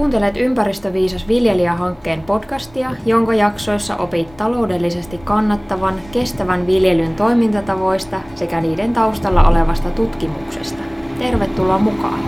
Kuuntelet Ympäristöviisas viljelijähankkeen podcastia, jonka jaksoissa opit taloudellisesti kannattavan, kestävän viljelyn toimintatavoista sekä niiden taustalla olevasta tutkimuksesta. Tervetuloa mukaan!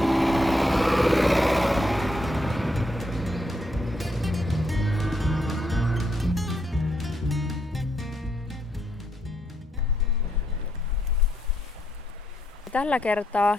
Tällä kertaa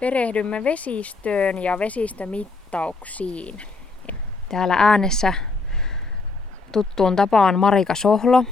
perehdymme vesistöön ja vesistömittauksiin. Täällä äänessä tuttuun tapaan Marika Sohlo.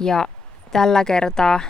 Ja tällä kertaa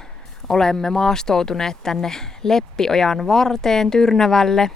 olemme maastoutuneet tänne Leppiojan varteen Tyrnävälle.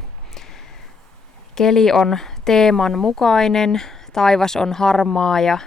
Keli on teeman mukainen, taivas on harmaa ja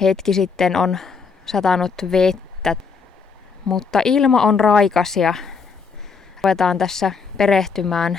hetki sitten on satanut vettä. Mutta ilma on raikas ja Ruvetaan tässä perehtymään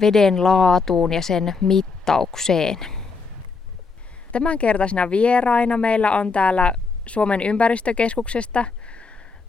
veden laatuun ja sen mittaukseen. Tämänkertaisena vieraina meillä on täällä Suomen ympäristökeskuksesta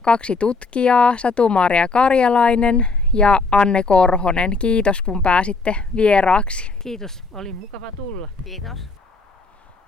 kaksi tutkijaa, Satu-Maria Karjalainen ja Anne Korhonen. Kiitos kun pääsitte vieraaksi. Kiitos, oli mukava tulla. Kiitos.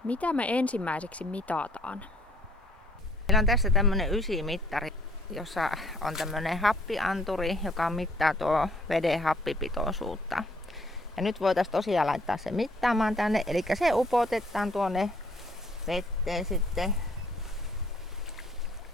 Mitä me ensimmäiseksi mitataan? Meillä on tässä tämmöinen ysimittari jossa on tämmöinen happianturi, joka mittaa tuo veden happipitoisuutta. Ja nyt voitaisiin tosiaan laittaa se mittaamaan tänne, eli se upotetaan tuonne vetteen sitten.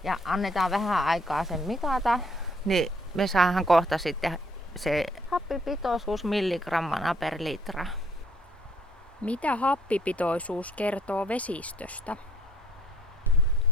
Ja annetaan vähän aikaa sen mitata, niin me saadaan kohta sitten se happipitoisuus milligrammana per litra. Mitä happipitoisuus kertoo vesistöstä?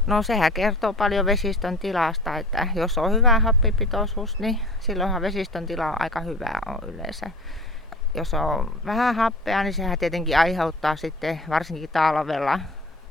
No sehän kertoo paljon vesistön tilasta, että jos on hyvä happipitoisuus, niin silloinhan vesistön tila on aika hyvä on yleensä. Jos on vähän happea, niin sehän tietenkin aiheuttaa sitten varsinkin talvella,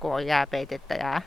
kun on jääpeitettä ja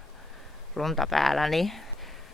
lunta päällä, niin,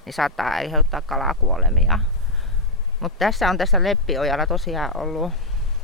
niin saattaa aiheuttaa kalakuolemia. Mutta tässä on tässä Leppiojalla tosiaan ollut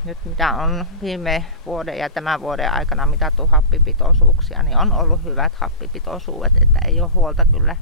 nyt mitä on viime vuoden ja tämän vuoden aikana mitattu happipitoisuuksia, niin on ollut hyvät happipitoisuudet, että ei ole huolta kyllä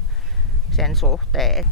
sen suhteen.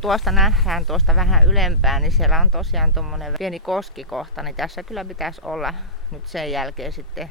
Tuosta nähdään tuosta vähän ylempään, niin siellä on tosiaan tuommoinen pieni koskikohta, niin tässä kyllä pitäisi olla nyt sen jälkeen sitten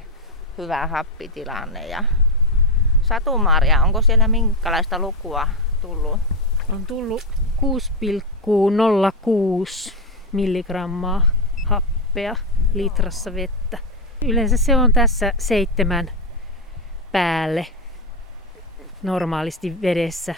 hyvä happitilanne. Ja Satumaria, onko siellä minkälaista lukua tullut? On tullut 6,06 milligrammaa happea litrassa vettä. Yleensä se on tässä seitsemän päälle normaalisti vedessä.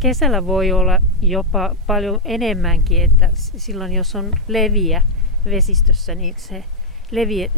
Kesällä voi olla jopa paljon enemmänkin, että silloin jos on leviä vesistössä, niin se leviä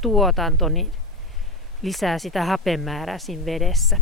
tuotanto niin lisää sitä hapemäärää siinä vedessä.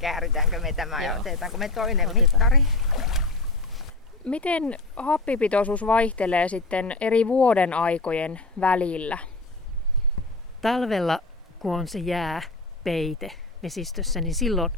Kääritäänkö me tämä ja otetaanko me toinen Otetaan. mittari? Miten happipitoisuus vaihtelee sitten eri vuoden aikojen välillä? Talvella, kun on se jää peite vesistössä, niin silloin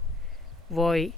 voi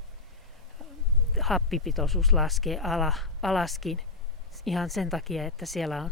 happipitoisuus laskea ala, alaskin ihan sen takia, että siellä on,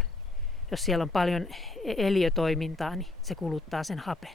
jos siellä on paljon eliötoimintaa, niin se kuluttaa sen hapen.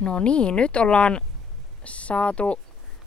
No niin, nyt ollaan saatu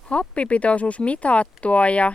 happipitoisuus mitattua ja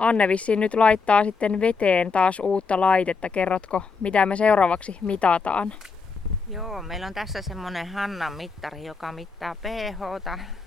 Anne vissiin nyt laittaa sitten veteen taas uutta laitetta. Kerrotko, mitä me seuraavaksi mitataan? Joo, meillä on tässä semmoinen Hannan mittari, joka mittaa pH,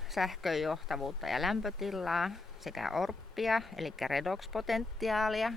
sähköjohtavuutta ja lämpötilaa sekä orppia, eli redox-potentiaalia.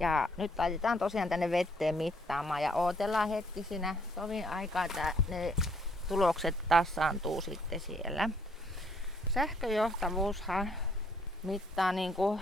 Ja nyt laitetaan tosiaan tänne vetteen mittaamaan ja odotellaan hetki siinä tovin aikaa, että ne tulokset tasaantuu sitten siellä. Sähköjohtavuushan mittaa niin kuin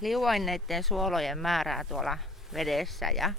liuenneiden suolojen määrää tuolla vedessä ja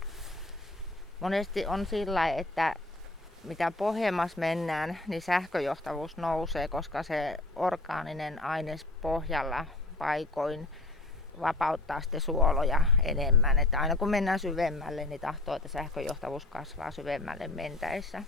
monesti on sillä, että mitä pohjemmas mennään, niin sähköjohtavuus nousee, koska se orgaaninen aines pohjalla paikoin vapauttaa sitten suoloja enemmän. Että aina kun mennään syvemmälle, niin tahtoo, että sähköjohtavuus kasvaa syvemmälle mentäessä.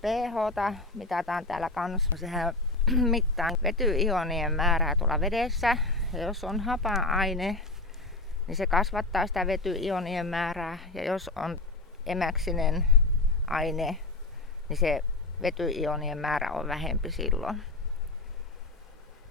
pH mitataan täällä kanssa. Sehän mittaa vetyionien määrää tuolla vedessä ja jos on hapa-aine, niin se kasvattaa sitä vetyionien määrää. Ja jos on emäksinen aine, niin se vetyionien määrä on vähempi silloin.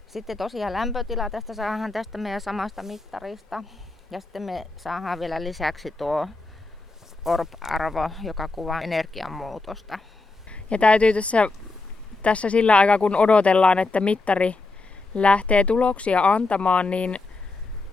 Sitten tosiaan lämpötila tästä saadaan tästä meidän samasta mittarista. Ja sitten me saadaan vielä lisäksi tuo ORP-arvo, joka kuvaa energianmuutosta. Ja täytyy tässä, tässä sillä aikaa, kun odotellaan, että mittari lähtee tuloksia antamaan, niin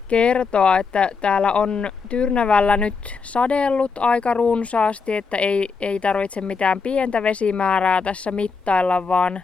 kertoa, että täällä on Tyrnävällä nyt sadellut aika runsaasti, että ei, ei tarvitse mitään pientä vesimäärää tässä mittailla, vaan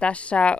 tässä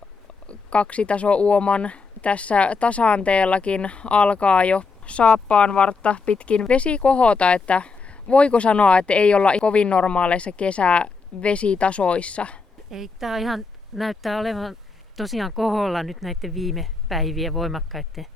kaksitaso uoman tässä tasanteellakin alkaa jo saappaan vartta pitkin vesi kohota, että voiko sanoa, että ei olla kovin normaaleissa kesävesitasoissa? Ei, tämä ihan näyttää olevan tosiaan koholla nyt näiden viime päivien voimakkaiden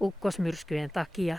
ukkosmyrskyjen takia.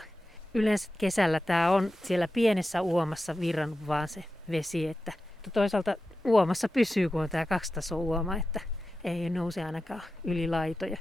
Yleensä kesällä tämä on siellä pienessä uomassa virrannut vaan se vesi, että toisaalta uomassa pysyy, kun on tämä kaksitaso uoma, että ei nouse ainakaan yli laitoja.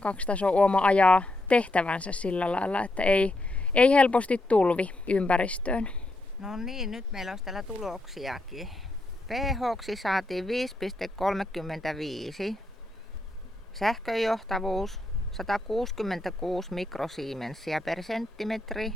Kaksitaso uoma ajaa tehtävänsä sillä lailla, että ei, ei helposti tulvi ympäristöön. No niin, nyt meillä on täällä tuloksiakin. pH saatiin 5,35. Sähköjohtavuus 166 mikrosiimensiä per senttimetri.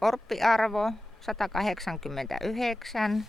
Orppiarvo 189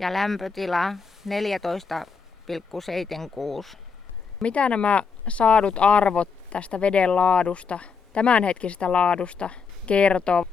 ja lämpötila 14,76. Mitä nämä saadut arvot tästä veden laadusta, tämänhetkisestä laadusta kertoo?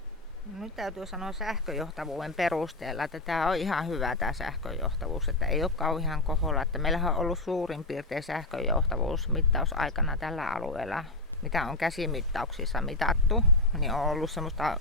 Nyt täytyy sanoa sähköjohtavuuden perusteella, että tämä on ihan hyvä tämä sähköjohtavuus, että ei ole kauhean koholla. Että meillähän on ollut suurin piirtein sähköjohtavuus mittausaikana tällä alueella, mitä on käsimittauksissa mitattu, niin on ollut semmoista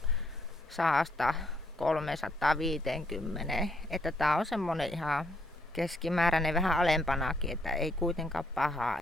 saasta 350, että tämä on semmoinen ihan keskimääräinen, vähän alempanakin, että ei kuitenkaan pahaa.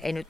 Ei nyt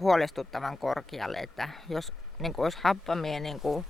huolestuttavan korkealle, että jos niin kuin olisi happamia niin kuin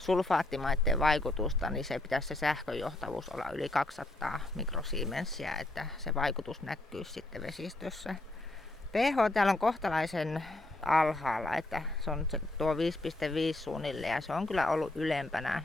sulfaattimaiden vaikutusta, niin se pitäisi se sähköjohtavuus olla yli 200 mikrosiemensiä, että se vaikutus näkyy sitten vesistössä. pH täällä on kohtalaisen alhaalla, että se on tuo 5,5 suunnilleen ja se on kyllä ollut ylempänä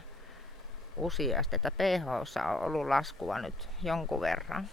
useasti, että pH on ollut laskua nyt jonkun verran.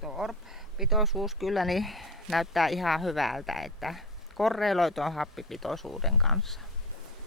Tuo ORP-pitoisuus kyllä niin näyttää ihan hyvältä, että korreloi tuon happipitoisuuden kanssa.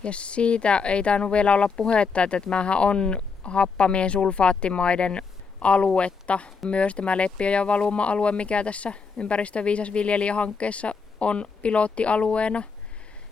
Ja siitä ei tainnut vielä olla puhetta, että tämähän on happamien sulfaattimaiden aluetta. Myös tämä Leppiojan valuma-alue, mikä tässä ympäristöviisas viljelijähankkeessa on pilottialueena,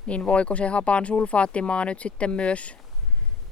niin voiko se hapan sulfaattimaa nyt sitten myös,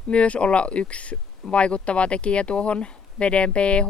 myös olla yksi vaikuttava tekijä tuohon veden pH?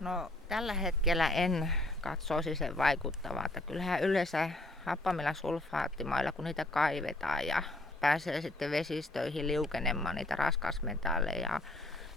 No tällä hetkellä en katsoisi sen vaikuttavaa. Että kyllähän yleensä happamilla sulfaattimailla, kun niitä kaivetaan ja pääsee sitten vesistöihin liukenemaan niitä raskasmetalleja,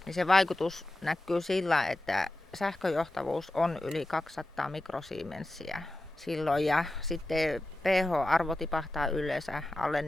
niin se vaikutus näkyy sillä, että sähköjohtavuus on yli 200 mikrosiemensiä silloin ja sitten pH-arvo tipahtaa yleensä alle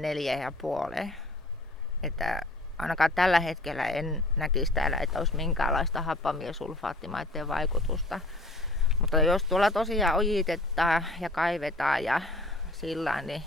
4,5. Että ainakaan tällä hetkellä en näkisi täällä, että olisi minkäänlaista happamia sulfaattimaiden vaikutusta. Mutta jos tuolla tosiaan ojitetaan ja kaivetaan ja sillä niin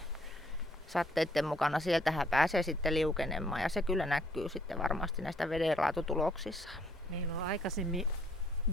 satteiden mukana, sieltähän pääsee sitten liukenemaan ja se kyllä näkyy sitten varmasti näistä vedenlaatutuloksissa. Meillä on aikaisemmin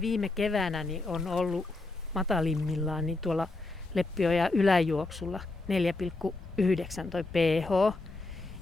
viime keväänä niin on ollut matalimmillaan niin tuolla Leppioja yläjuoksulla 4,9 toi pH.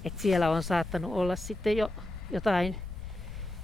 Et siellä on saattanut olla sitten jo jotain,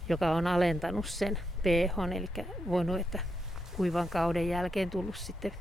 joka on alentanut sen pH, eli voinut, että kuivan kauden jälkeen tullut sitten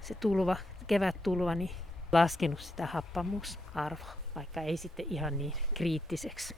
se tulva, kevättulva, niin laskenut sitä happamuusarvoa, vaikka ei sitten ihan niin kriittiseksi.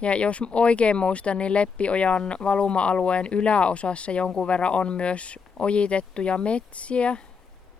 Ja jos oikein muistan, niin Leppiojan valuma-alueen yläosassa jonkun verran on myös ojitettuja metsiä.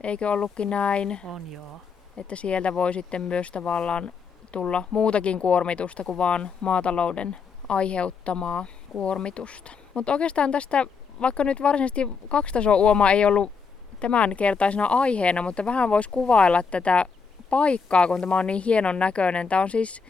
Eikö ollutkin näin? On joo. Että sieltä voi sitten myös tavallaan tulla muutakin kuormitusta kuin vaan maatalouden aiheuttamaa kuormitusta. Mutta oikeastaan tästä, vaikka nyt varsinaisesti kaksitaso uoma ei ollut tämän kertaisena aiheena, mutta vähän voisi kuvailla tätä paikkaa, kun tämä on niin hienon näköinen. Tämä on siis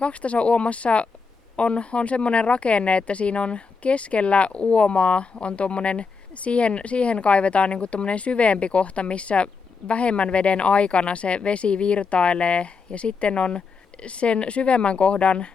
kaksitaso uomassa on, on semmoinen rakenne, että siinä on keskellä uomaa on tuommoinen, siihen, siihen kaivetaan niin syvempi kohta, missä vähemmän veden aikana se vesi virtailee. Ja sitten on sen syvemmän kohdan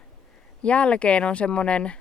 jälkeen on semmoinen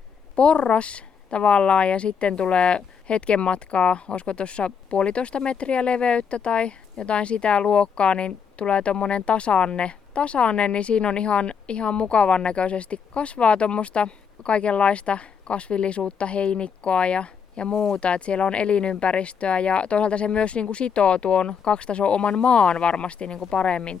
porras tavallaan ja sitten tulee hetken matkaa, olisiko tuossa puolitoista metriä leveyttä tai jotain sitä luokkaa, niin tulee tuommoinen tasanne. Tasanne, niin siinä on ihan, ihan mukavan näköisesti kasvaa tuommoista kaikenlaista kasvillisuutta, heinikkoa ja, ja muuta, että siellä on elinympäristöä ja toisaalta se myös niin kuin sitoo tuon kaksitason oman maan varmasti niin kuin paremmin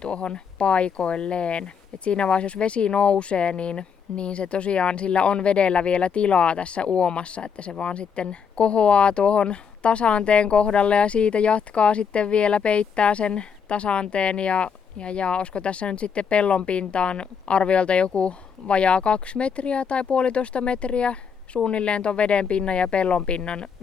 tuohon paikoilleen. Et siinä vaiheessa, jos vesi nousee, niin, niin se tosiaan sillä on vedellä vielä tilaa tässä uomassa, että se vaan sitten kohoaa tuohon tasanteen kohdalle ja siitä jatkaa sitten vielä peittää sen tasanteen ja ja, ja olisiko tässä nyt sitten pellon pintaan arviolta joku vajaa kaksi metriä tai puolitoista metriä suunnilleen tuon veden pinnan ja pellon pinnan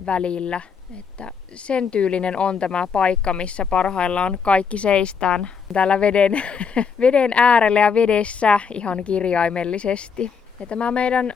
välillä. Että sen tyylinen on tämä paikka, missä parhaillaan kaikki seistään täällä veden, veden äärellä ja vedessä ihan kirjaimellisesti. Ja tämä meidän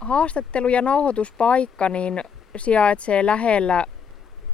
haastattelu- ja nauhoituspaikka niin sijaitsee lähellä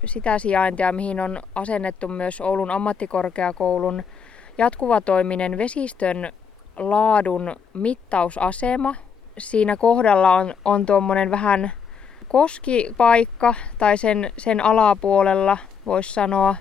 sitä sijaintia, mihin on asennettu myös Oulun ammattikorkeakoulun jatkuvatoiminen vesistön laadun mittausasema. Siinä kohdalla on, on tuommoinen vähän koskipaikka tai sen, sen alapuolella voisi sanoa,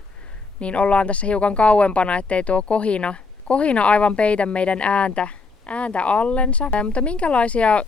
niin ollaan tässä hiukan kauempana, ettei tuo kohina, kohina aivan peitä meidän ääntä, ääntä allensa. Mutta minkälaisia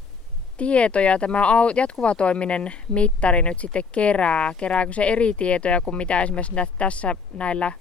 tietoja tämä jatkuvatoiminen mittari nyt sitten kerää? Kerääkö se eri tietoja kuin mitä esimerkiksi tässä näillä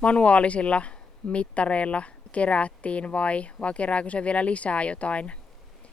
manuaalisilla mittareilla kerättiin vai, vai kerääkö se vielä lisää jotain,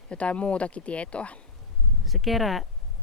jotain muutakin tietoa? Se kerää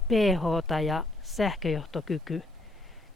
pH ja sähköjohtokyky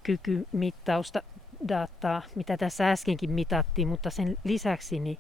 kyky mittausta dataa, mitä tässä äskenkin mitattiin, mutta sen lisäksi niin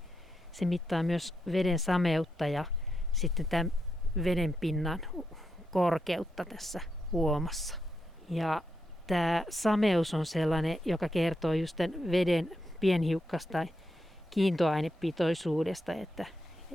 se mittaa myös veden sameutta ja sitten tämän veden pinnan korkeutta tässä huomassa. Ja tämä sameus on sellainen, joka kertoo just veden pienhiukkas- tai kiintoainepitoisuudesta, että,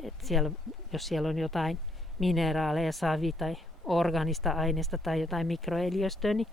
että siellä, jos siellä on jotain mineraaleja, savi tai organista aineesta tai jotain mikroeliöstöä, niin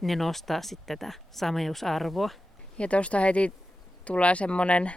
ne nostaa sitten tätä sameusarvoa. Ja tuosta heti tulee semmoinen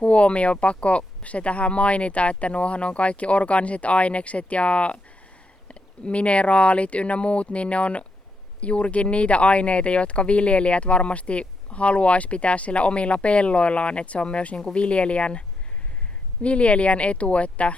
huomio, pakko se tähän mainita, että nuohan on kaikki orgaaniset ainekset ja mineraalit ynnä muut, niin ne on juurikin niitä aineita, jotka viljelijät varmasti haluaisi pitää sillä omilla pelloillaan, että se on myös niin kuin viljelijän, viljelijän etu, että,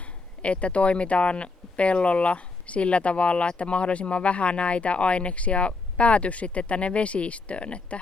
että toimitaan pellolla sillä tavalla, että mahdollisimman vähän näitä aineksia pääty sitten tänne vesistöön, että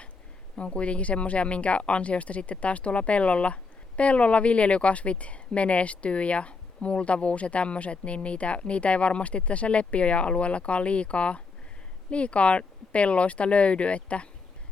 ne on kuitenkin semmoisia, minkä ansiosta sitten taas tuolla pellolla, pellolla viljelykasvit menestyy ja multavuus ja tämmöiset, niin niitä, niitä ei varmasti tässä Leppioja-alueellakaan liikaa, liikaa pelloista löydy, että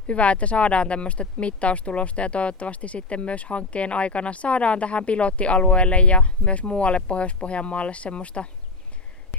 hyvä, että saadaan tämmöistä mittaustulosta ja toivottavasti sitten myös hankkeen aikana saadaan tähän pilottialueelle ja myös muualle Pohjois-Pohjanmaalle semmoista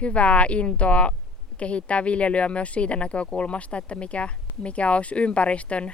hyvää intoa kehittää viljelyä myös siitä näkökulmasta, että mikä, mikä olisi ympäristön,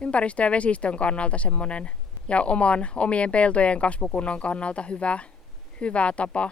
ympäristön ja vesistön kannalta semmoinen ja oman, omien peltojen kasvukunnon kannalta hyvä, hyvä tapa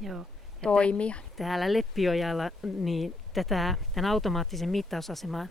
Joo. toimia. Täällä Leppiojalla niin tätä, tämän automaattisen mittausaseman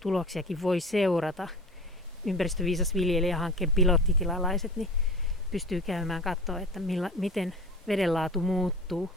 tuloksiakin voi seurata. Ympäristöviisas viljelijähankkeen pilottitilalaiset niin pystyy käymään katsoa, että milla, miten vedenlaatu muuttuu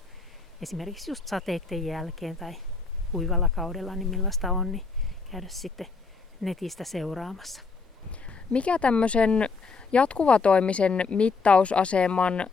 esimerkiksi just sateiden jälkeen tai kuivalla kaudella, niin millaista on, niin käydä sitten netistä seuraamassa. Mikä tämmöisen jatkuvatoimisen mittausaseman,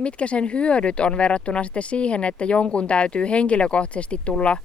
mitkä sen hyödyt on verrattuna sitten siihen, että jonkun täytyy henkilökohtaisesti tulla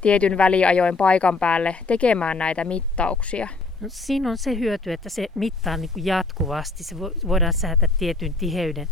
tietyn väliajoin paikan päälle tekemään näitä mittauksia? No, siinä on se hyöty, että se mittaa niin kuin jatkuvasti. Se voidaan säätää tietyn tiheyden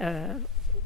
ö,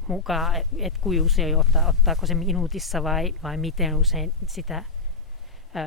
mukaan, että kuinka usein ottaa, ottaako se minuutissa vai, vai miten usein sitä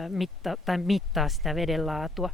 mitta, tai mittaa sitä vedenlaatua.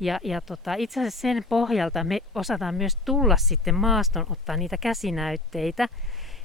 Ja, ja tota, itse asiassa sen pohjalta me osataan myös tulla sitten maaston ottaa niitä käsinäytteitä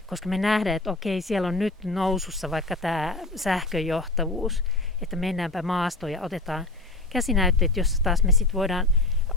koska me nähdään, että okei, siellä on nyt nousussa vaikka tämä sähköjohtavuus, että mennäänpä maastoon ja otetaan käsinäytteet, jossa taas me sitten voidaan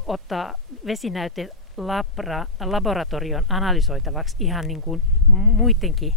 ottaa vesinäytteet labra, laboratorion analysoitavaksi ihan niin kuin muidenkin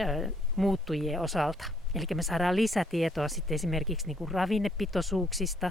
ö, muuttujien osalta. Eli me saadaan lisätietoa sitten esimerkiksi niin kuin ravinnepitoisuuksista,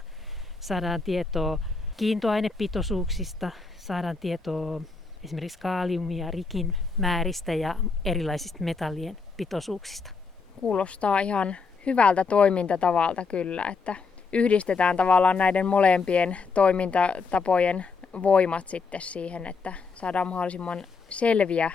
saadaan tietoa kiintoainepitoisuuksista, saadaan tietoa esimerkiksi kaaliumia, rikin määristä ja erilaisista metallien pitoisuuksista. Kuulostaa ihan hyvältä toimintatavalta kyllä, että yhdistetään tavallaan näiden molempien toimintatapojen voimat sitten siihen, että saadaan mahdollisimman selviä,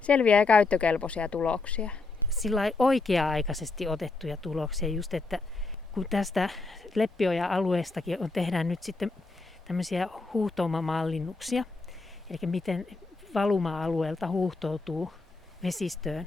selviä ja käyttökelpoisia tuloksia. sillä oikea-aikaisesti otettuja tuloksia, just että kun tästä Leppioja-alueestakin on, tehdään nyt sitten tämmöisiä huuhtoumamallinnuksia, eli miten valuma-alueelta huuhtoutuu vesistöön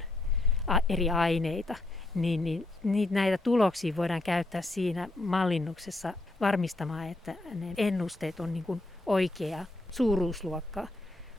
eri aineita, niin, niin, niin näitä tuloksia voidaan käyttää siinä mallinnuksessa varmistamaan, että ne ennusteet on niin kuin oikea suuruusluokkaa,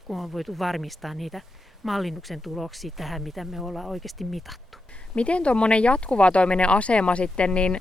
kun on voitu varmistaa niitä mallinnuksen tuloksia tähän, mitä me ollaan oikeasti mitattu. Miten tuommoinen jatkuva toiminen asema sitten, niin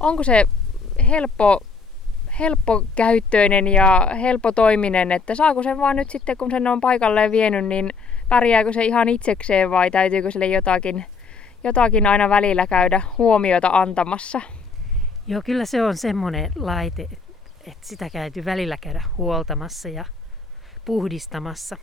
onko se helppo, helppokäyttöinen ja helppotoiminen, että saako sen vaan nyt sitten, kun sen on paikalleen vienyt, niin pärjääkö se ihan itsekseen vai täytyykö sille jotakin, jotakin aina välillä käydä huomiota antamassa? Joo, kyllä se on semmoinen laite, että sitä käyty välillä käydä huoltamassa ja puhdistamassa.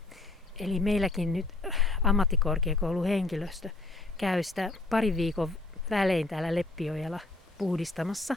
Eli meilläkin nyt ammattikorkeakoulun henkilöstö käy sitä pari viikon välein täällä Leppiojalla puhdistamassa,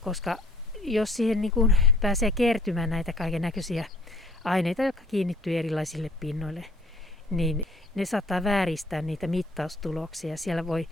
koska jos siihen niin kuin pääsee kertymään näitä kaiken näköisiä aineita, jotka kiinnittyy erilaisille pinnoille, niin ne saattaa vääristää niitä mittaustuloksia. Siellä voi,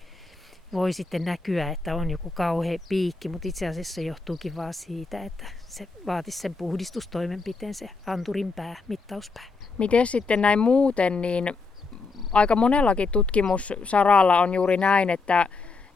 voi sitten näkyä, että on joku kauhea piikki, mutta itse asiassa se johtuukin vaan siitä, että se vaatisi sen puhdistustoimenpiteen, se anturin pää, mittauspää. Miten sitten näin muuten, niin aika monellakin tutkimussaralla on juuri näin, että,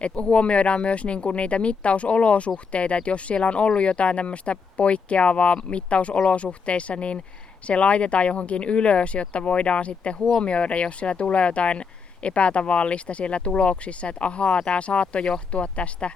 että huomioidaan myös niin kuin niitä mittausolosuhteita, että jos siellä on ollut jotain tämmöistä poikkeavaa mittausolosuhteissa, niin se laitetaan johonkin ylös, jotta voidaan sitten huomioida, jos siellä tulee jotain epätavallista siellä tuloksissa, että ahaa, tämä saattoi johtua tästä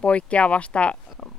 poikkeavasta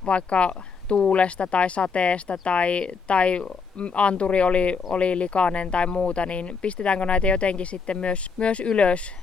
vaikka tuulesta tai sateesta tai, tai anturi oli, oli likainen tai muuta, niin pistetäänkö näitä jotenkin sitten myös, myös ylös?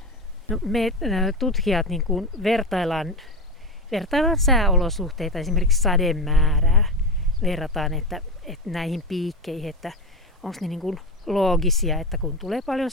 No, me tutkijat niin kuin vertaillaan, vertaillaan sääolosuhteita, esimerkiksi sademäärää. Verrataan että, että näihin piikkeihin, että onko ne niin kuin loogisia, että kun tulee paljon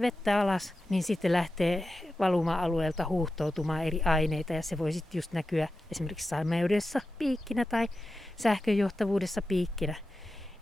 vettä alas, niin sitten lähtee valuma-alueelta huuhtoutumaan eri aineita ja se voi sitten just näkyä esimerkiksi sameudessa piikkinä tai sähköjohtavuudessa piikkinä.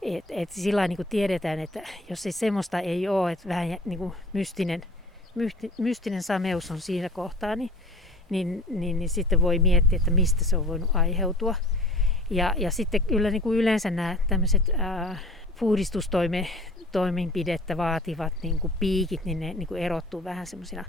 Et, et sillä niin kuin tiedetään, että jos ei semmoista ei ole, että vähän niin kuin mystinen, mysti, mystinen sameus on siinä kohtaa, niin, niin, niin, niin sitten voi miettiä, että mistä se on voinut aiheutua. Ja, ja sitten kyllä niin kuin yleensä nämä tämmöiset puhdistustoimenpidettä vaativat niin kuin piikit, niin ne niin kuin erottuu vähän semmoisina,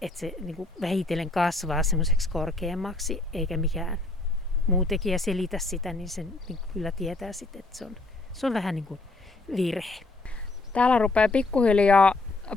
että se niin kuin vähitellen kasvaa semmoiseksi korkeammaksi, eikä mikään muu tekijä selitä sitä, niin sen niin kyllä tietää sitten, että se on, se on vähän niin kuin virhe. Täällä rupeaa pikkuhiljaa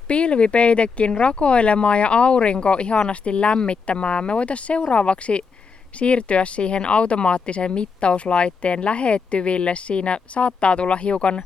pilvipeitekin rakoilemaan ja aurinko ihanasti lämmittämään. Me voitaisiin seuraavaksi siirtyä siihen automaattisen mittauslaitteen lähettyville. Siinä saattaa tulla hiukan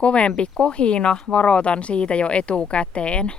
kovempi kohina, varoitan siitä jo etukäteen.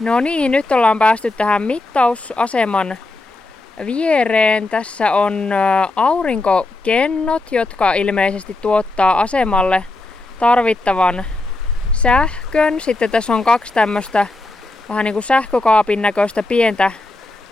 No niin, nyt ollaan päästy tähän mittausaseman viereen. Tässä on aurinkokennot, jotka ilmeisesti tuottaa asemalle tarvittavan sähkön. Sitten tässä on kaksi tämmöistä vähän niin kuin sähkökaapin näköistä pientä,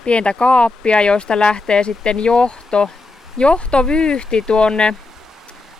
pientä kaappia, joista lähtee sitten johto, johtovyyhti tuonne.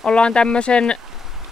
Ollaan tämmöisen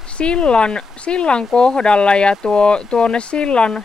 sillan, sillan kohdalla ja tuo, tuonne sillan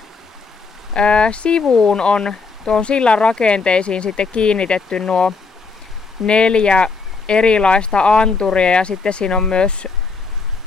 ää, sivuun on tuon sillan rakenteisiin sitten kiinnitetty nuo neljä erilaista anturia ja sitten siinä on myös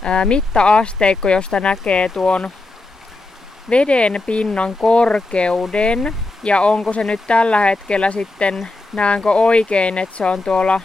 ää, mittaasteikko, josta näkee tuon veden pinnan korkeuden. Ja onko se nyt tällä hetkellä sitten, näenkö oikein, että se on tuolla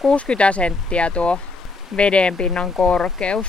60 senttiä tuo veden pinnan korkeus.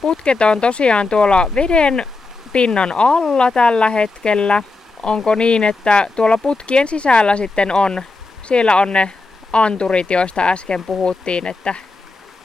Putket on tosiaan tuolla veden pinnan alla tällä hetkellä. Onko niin, että tuolla putkien sisällä sitten on, siellä on ne anturit, joista äsken puhuttiin, että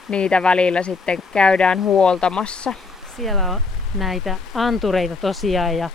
niitä välillä sitten käydään huoltamassa. Siellä on näitä antureita tosiaan ja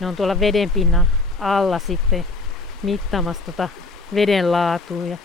ne on tuolla vedenpinnan alla sitten mittaamassa tota veden laatua. Ja,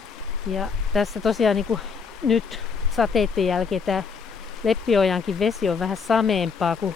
ja tässä tosiaan niin kuin nyt sateiden jälkeen tämä Leppiojankin vesi on vähän sameempaa kuin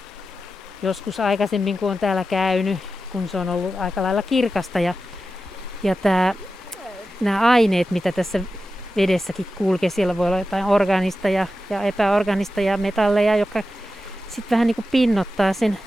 joskus aikaisemmin, kun on täällä käynyt, kun se on ollut aika lailla kirkasta. Ja, ja tämä, nämä aineet, mitä tässä vedessäkin kulkee. Siellä voi olla jotain organista ja, ja epäorganista ja metalleja, jotka sitten vähän niin kuin pinnottaa sen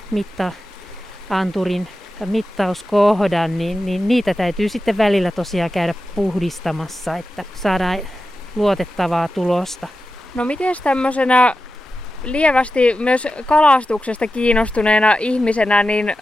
mittaanturin mittauskohdan, niin, niin niitä täytyy sitten välillä tosiaan käydä puhdistamassa, että saadaan luotettavaa tulosta. No miten tämmöisenä lievästi myös kalastuksesta kiinnostuneena ihmisenä, niin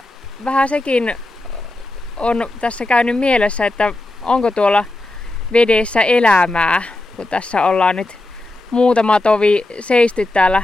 vähän sekin on tässä käynyt mielessä, että onko tuolla vedessä elämää, kun tässä ollaan nyt muutama tovi seisty täällä,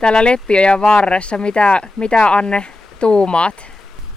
täällä Leppiojan varressa. Mitä, mitä Anne tuumaat?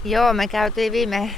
Joo, me käytiin viime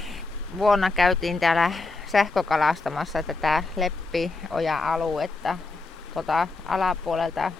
vuonna käytiin täällä sähkökalastamassa tätä Leppioja-aluetta tuota alapuolelta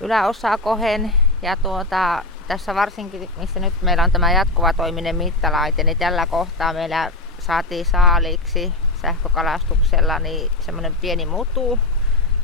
yläosaa kohen. Ja tuota, tässä varsinkin, missä nyt meillä on tämä jatkuva toiminen mittalaite, niin tällä kohtaa meillä saatiin saaliksi sähkökalastuksella niin semmoinen pieni mutu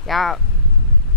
ja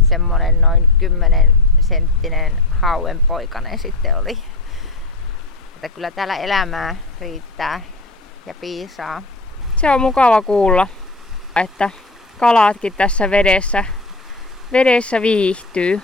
semmoinen noin 10 senttinen hauenpoikainen sitten oli. Että kyllä täällä elämää riittää ja piisaa. Se on mukava kuulla, että kalatkin tässä vedessä, vedessä viihtyy.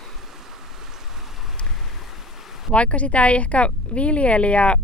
Vaikka sitä ei ehkä viljelijä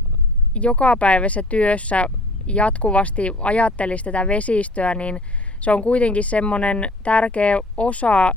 jokapäiväisessä työssä jatkuvasti ajattelisi tätä vesistöä, niin se on kuitenkin semmoinen tärkeä osa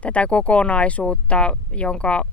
tätä kokonaisuutta, jonka,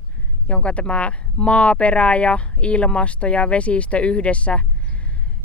jonka tämä maaperä ja ilmasto ja vesistö yhdessä,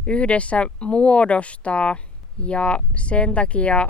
yhdessä muodostaa. Ja sen takia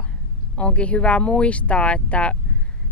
onkin hyvä muistaa, että,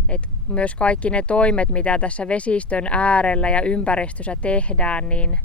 että myös kaikki ne toimet, mitä tässä vesistön äärellä ja ympäristössä tehdään, niin,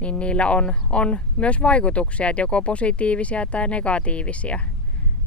niin niillä on, on myös vaikutuksia, että joko positiivisia tai negatiivisia.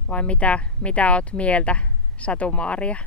Vai mitä, mitä oot mieltä, Satumaaria?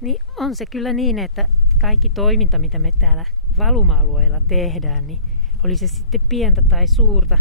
Niin on se kyllä niin, että kaikki toiminta, mitä me täällä valuma-alueella tehdään, niin oli se sitten pientä tai suurta,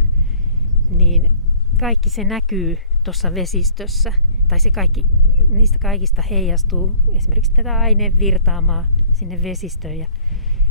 niin kaikki se näkyy tuossa vesistössä. Tai se kaikki, niistä kaikista heijastuu esimerkiksi tätä aineen virtaamaa sinne vesistöön ja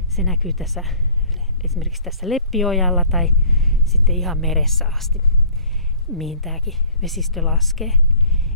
se näkyy tässä esimerkiksi tässä Leppiojalla tai sitten ihan meressä asti, mihin tämäkin vesistö laskee.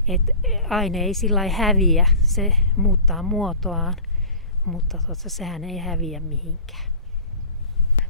Et aine ei sillä häviä, se muuttaa muotoaan, mutta tuota, sehän ei häviä mihinkään.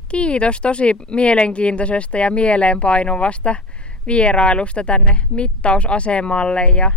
Kiitos tosi mielenkiintoisesta ja mieleenpainuvasta vierailusta tänne mittausasemalle ja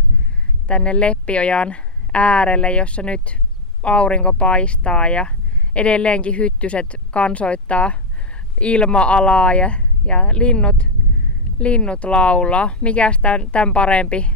tänne Leppiojan äärelle, jossa nyt aurinko paistaa ja edelleenkin hyttyset kansoittaa ilma-alaa ja, ja linnut, linnut laulaa. Mikäs tämän, tämän parempi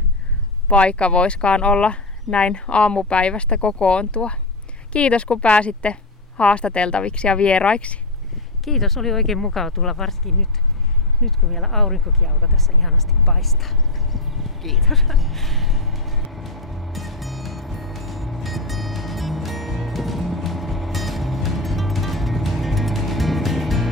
paikka voiskaan olla näin aamupäivästä kokoontua. Kiitos kun pääsitte haastateltaviksi ja vieraiksi. Kiitos, oli oikein mukava tulla varsinkin nyt, nyt kun vielä aurinkokin alkoi tässä ihanasti paistaa. Kiitos.